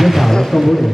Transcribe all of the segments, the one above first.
giám khảo công bố điểm.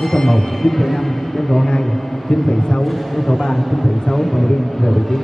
Giám khảo một, chín phẩy năm giám khảo hai, chín phẩy sáu giám số ba, chín phẩy sáu và động viên về vị trí.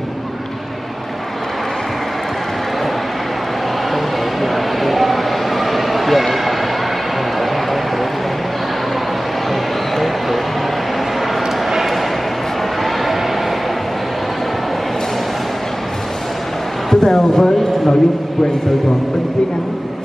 Tiếp theo với nội dung quyền tự chọn bên phía ngắn,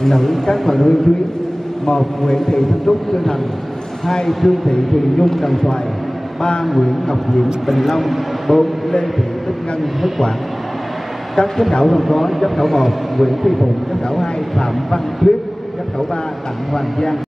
nữ, các vận động viên một, Nguyễn Thị Thanh Trúc Trân Thành. Hai, Trương Thị Thùy Nhung trần Xoài ba, Nguyễn Ngọc Diễm Bình Long. Bốn, Lê Thị Tích Ngân Hớt Quảng. Các giám khảo gồm có giám khảo một, Nguyễn Phi Phụng, giám khảo hai, Phạm Văn Thuyết, giám khảo ba, Đặng Hoàng Giang.